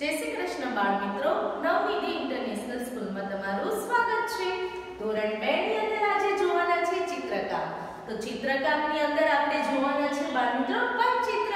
જય શ્રી કૃષ્ણ બાળ મિત્રો નવનિધિ ઇન્ટરનેશનલ સ્કૂલમાં તમારું સ્વાગત છે. ધોરણ 2 ની અંદર આજે જોવાના છે ચિત્રકામ. તો ચિત્રકામની અંદર આપણે જોવાના છે બાળ મિત્રો ભાતચિત્ર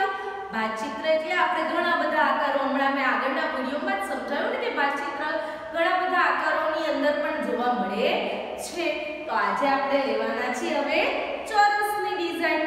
ભાતચિત્ર એટલે આપણે ઘણા બધા આકારો હમણાં મેં આગળના વિડીયોમાં જ સમજાવ્યું ને કે ભાતચિત્ર ઘણા બધા આકારોની અંદર પણ જોવા મળે છે. તો આજે આપણે લેવાના છીએ હવે ચોરસની ડિઝાઇન.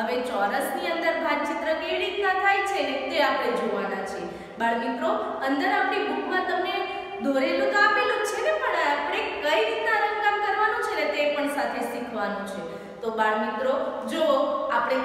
હવે ચોરસની અંદર ભાતચિત્ર કેવી રીતના થાય છે ને તે આપણે જોવાના છે બાળ મિત્રો, અંદર આપણી બુકમાં તમને દોરેલું તો આપેલું છે ને, પણ આપણે કઈ રીતના રંગકામ કરવાનું છે ને તે પણ સાથે શીખવાનું છે. તો બાળ મિત્રો જો આપણે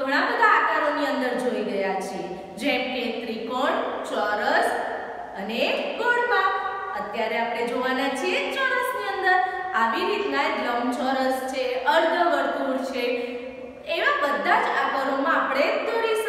ઘણા બધા આકારોની અંદર જોઈ ગયા છીએ. જેમ કે ત્રિકોણ, ચોરસ અને ગોળમાં. અત્યારે આપણે જોવાના છીએ ચોરસની અંદર આવી રીતના લંબચોરસ છે, અર્ધવર્તુળ છે. એવા બધા જ આકારોમાં આપણે દોરી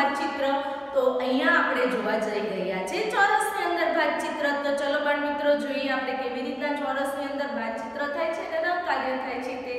છીએ તો અહીંયા આપણે જોવા જઈ રહ્યા છે ચોરસની અંદર ભાતચિત્ર. તો ચલો બાળ મિત્રો જોઈએ આપણે કેવી રીતના ચોરસની અંદર ભાતચિત્ર થાય છે અને રંગ કાર્ય થાય છે તે.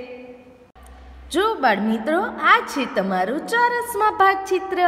જો બાળ મિત્રો, આ છે તમારું ચોરસમાં ભાતચિત્ર.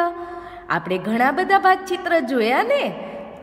આપણે ઘણા બધા ભાતચિત્ર જોયા ને?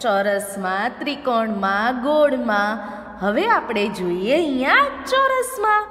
ચોરસમાં, ત્રિકોણમાં, ગોળમાં. હવે આપણે જોઈએ અહીંયા ચોરસમાં.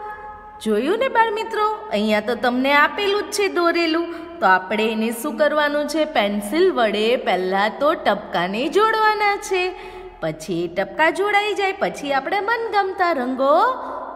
જોયું ને બાળ મિત્રો? અહીંયા તો તમને આપેલું જ છે દોરેલું. તો આપણે એને શું કરવાનું છે? પેન્સિલ વડે પહેલાં તો ટપકાને જોડવાના છે. પછી ટપકા જોડાઈ જાય, પછી આપણે મનગમતા રંગો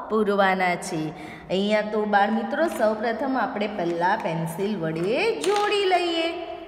પૂરવાના છે. અહીંયા તો બાળ મિત્રો, સૌપ્રથમ આપણે પહેલાં પેન્સિલ વડે જોડી લઈએ.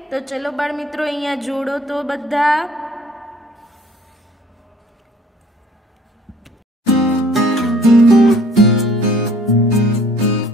તો ચલો બાળ મિત્રો, અહીંયા જોડો તો બધા.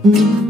thank you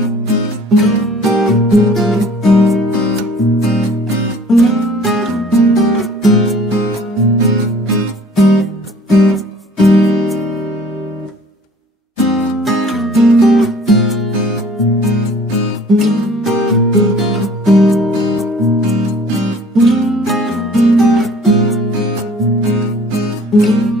Mm-hmm.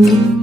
Mm-hmm.